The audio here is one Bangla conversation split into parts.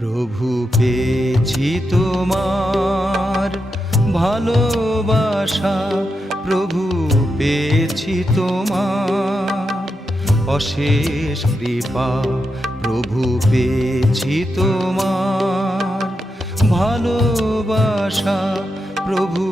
প্রভু পেয়েছি তোমার ভালোবাসা, প্রভু পেয়েছি তোমার অশেষ কৃপা, প্রভু পেয়েছি তোমার ভালোবাসা, প্রভু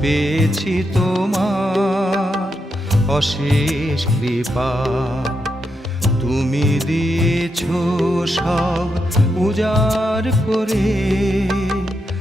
পেয়েছি তোমার অশেষ কৃপা। তুমি দিয়েছ সব উজাড় করে।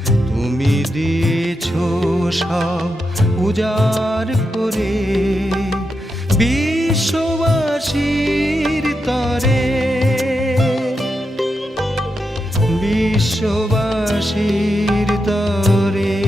তুমি দিয়েছ সব উজাড় করে। বিশ্ববাসীর তরে। বিশ্ববাসীর তরে।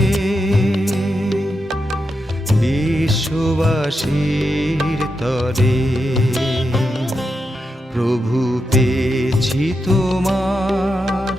বিশ্ববাসীর তরে। প্রভু পেয়েছি তোমার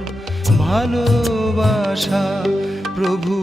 ভালোবাসা। প্রভু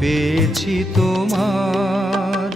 পেয়েছি তোমার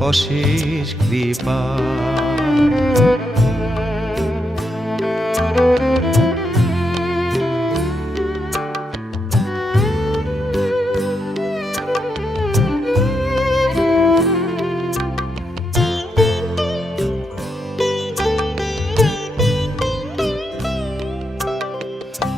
অশেষ কৃপা।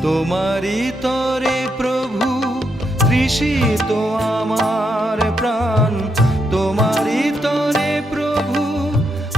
তোমারই তরে প্রভু তৃষিত আমার প্রাণ। তোমারই তরে প্রভু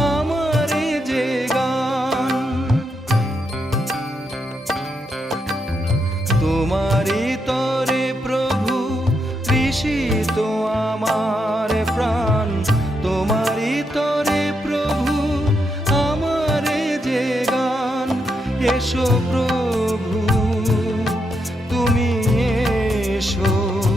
আমার যে গান। তোমারই তরে প্রভু তৃষিত আমার প্রাণ। তোমারই তরে প্রভু আমার যে গান। এসো প্রভু।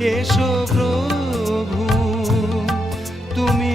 এসো প্রভু তুমি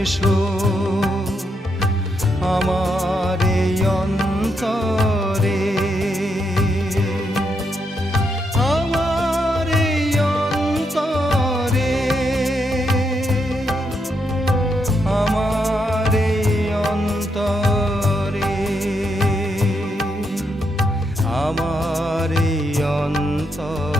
এসো। আমার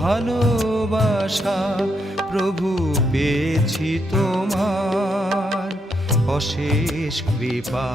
ভালোবাসা প্রভু পেয়েছি তোমার অশেষ কৃপা।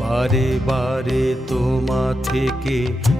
বারে বারে তোমা থেকে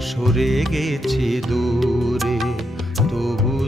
সরে গেছি দূরে।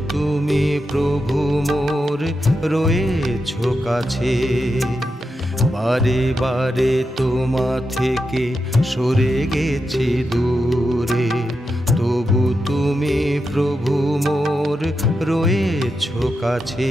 তুমি প্রভু মোর রয়েছ কাছে। বারে বারে তোমা থেকে সরে গেছি দূরে। তবু তুমি প্রভু মোর রয়েছ কাছে।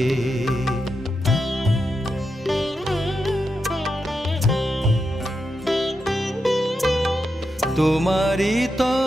তোমারই তরে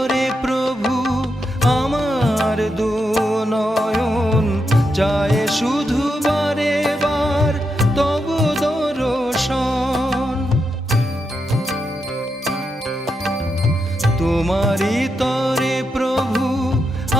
তোমারই তরে প্রভু,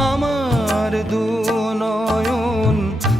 আমার দুনয়ন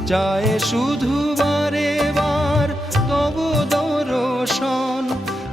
চায় শুধু বারে বার তবু দর্শন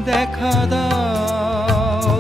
দেখা দাও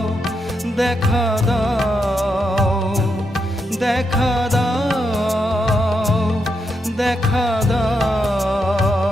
দেখা দাও দেখা দাও দেখা দাও।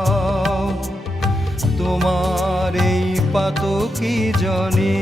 তোমার এই পাতকি জনে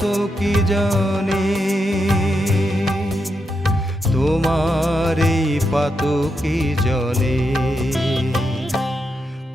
পাতকি জনে? তোমার এই পাতকি জনে?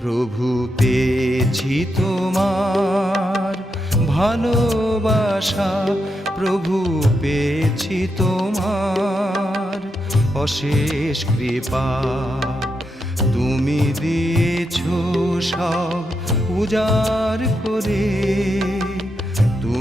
প্রভু পেয়েছি তোমার ভালোবাসা প্রভু পেয়েছি তোমার অশেষ কৃপা। তুমি দিয়েছ সব উজাড় করে।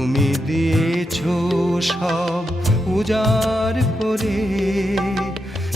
তুমি দিয়েছ সব উজাড় করে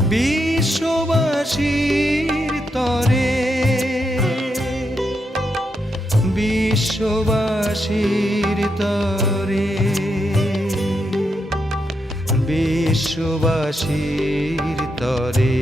বিশ্ববাসীর তরে। বিশ্ববাসীর তরে। বিশ্ববাসীর তরে।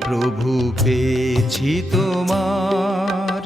প্রভু পেয়েছি তোমার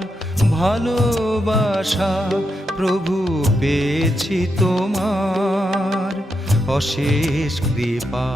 ভালোবাসা প্রভু পেয়েছি তোমার অশেষ কৃপা।